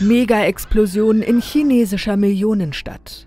Mega-Explosion in chinesischer Millionenstadt.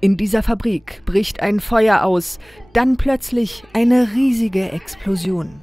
In dieser Fabrik bricht ein Feuer aus, dann plötzlich eine riesige Explosion.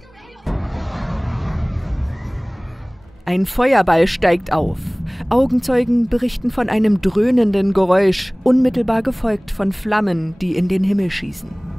Ein Feuerball steigt auf. Augenzeugen berichten von einem dröhnenden Geräusch, unmittelbar gefolgt von Flammen, die in den Himmel schießen.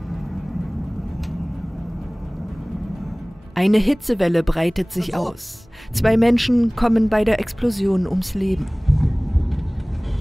Eine Hitzewelle breitet sich aus. Zwei Menschen kommen bei der Explosion ums Leben.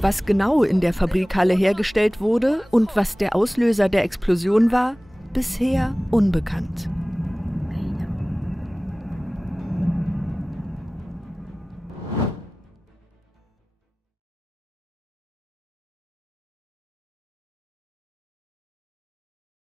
Was genau in der Fabrikhalle hergestellt wurde und was der Auslöser der Explosion war, bisher unbekannt.